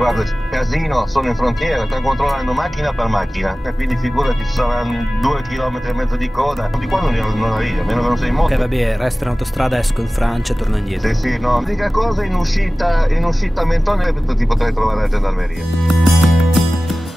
Guarda, casino, sono in frontiera, stanno controllando macchina per macchina. E quindi figurati, ci saranno due chilometri e mezzo di coda. Di qua non, non arrivi, a meno che non sei in moto. Ok, vabbè, resto in autostrada, esco in Francia e torno indietro. Sì, sì, no. L'unica cosa in uscita, in uscita a Mentone ti potrei trovare la gendarmeria.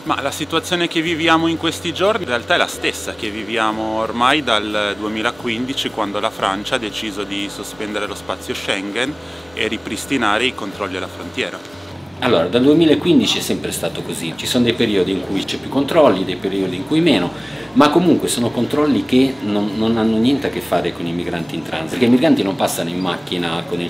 Ma la situazione che viviamo in questi giorni in realtà è la stessa che viviamo ormai dal 2015 quando la Francia ha deciso di sospendere lo spazio Schengen e ripristinare i controlli alla frontiera. Allora, dal 2015 è sempre stato così, ci sono dei periodi in cui c'è più controlli, dei periodi in cui meno, ma comunque sono controlli che non, non, hanno niente a che fare con i migranti in transito, perché i migranti non passano in macchina con il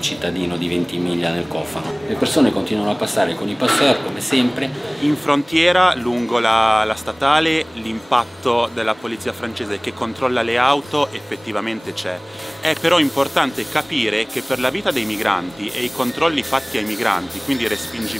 cittadino di 20 miglia nel cofano, le persone continuano a passare con i passeur come sempre. In frontiera, lungo la, la statale, l'impatto della polizia francese che controlla le auto effettivamente c'è. È però importante capire che per la vita dei migranti e i controlli fatti ai migranti, quindi i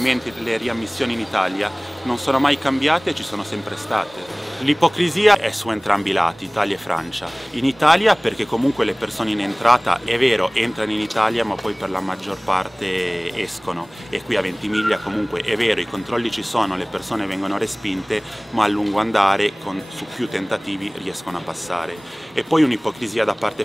respingimenti, le riammissioni in Italia, non sono mai cambiate e ci sono sempre state. L'ipocrisia è su entrambi i lati, Italia e Francia. In Italia perché comunque le persone in entrata, è vero, entrano in Italia ma poi per la maggior parte escono e qui a Ventimiglia comunque è vero, i controlli ci sono, le persone vengono respinte ma a lungo andare con, su più tentativi riescono a passare. E poi un'ipocrisia da parte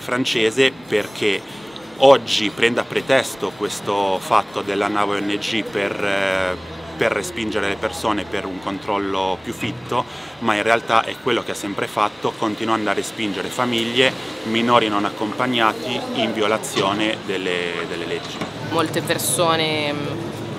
francese perché oggi prende a pretesto questo fatto della nave ONG per eh, per respingere le persone per un controllo più fitto, ma in realtà è quello che ha sempre fatto, continuando a respingere famiglie, minori non accompagnati in violazione delle, delle leggi. Molte persone mm,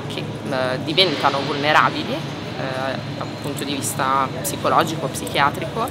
che eh, diventano vulnerabili eh, dal punto di vista psicologico, psichiatrico,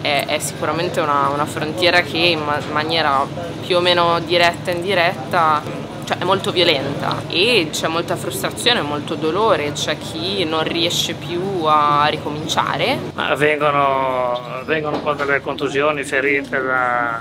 è, è sicuramente una, una, frontiera che in maniera più o meno diretta e indiretta cioè è molto violenta e c'è molta frustrazione, molto dolore, c'è chi non riesce più a ricominciare. Ma vengono, vengono poi delle contusioni, ferite da,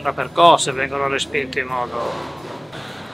da percosse, vengono respinte in modo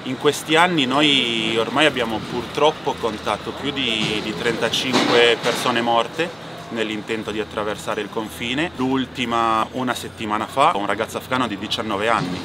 in questi anni noi ormai abbiamo purtroppo contato più di, di 35 persone morte nell'intento di attraversare il confine. L'ultima una settimana fa un ragazzo afghano di 19 anni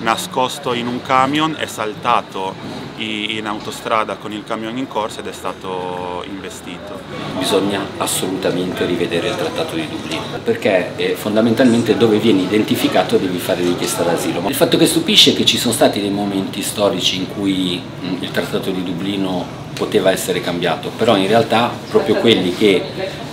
nascosto in un camion, è saltato in autostrada con il camion in corsa ed è stato investito. Bisogna assolutamente rivedere il Trattato di Dublino perché eh, fondamentalmente dove vieni identificato devi fare richiesta d'asilo. Il fatto che stupisce è che ci sono stati dei momenti storici in cui mh, il Trattato di Dublino poteva essere cambiato, però in realtà proprio quelli che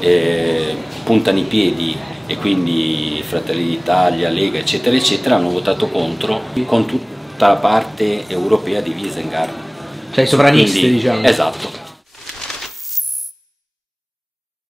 eh, puntano i piedi e quindi Fratelli d'Italia, Lega eccetera eccetera hanno votato contro con tutta la parte europea di Wiesengar. Cioè i sovranisti quindi, diciamo. Esatto.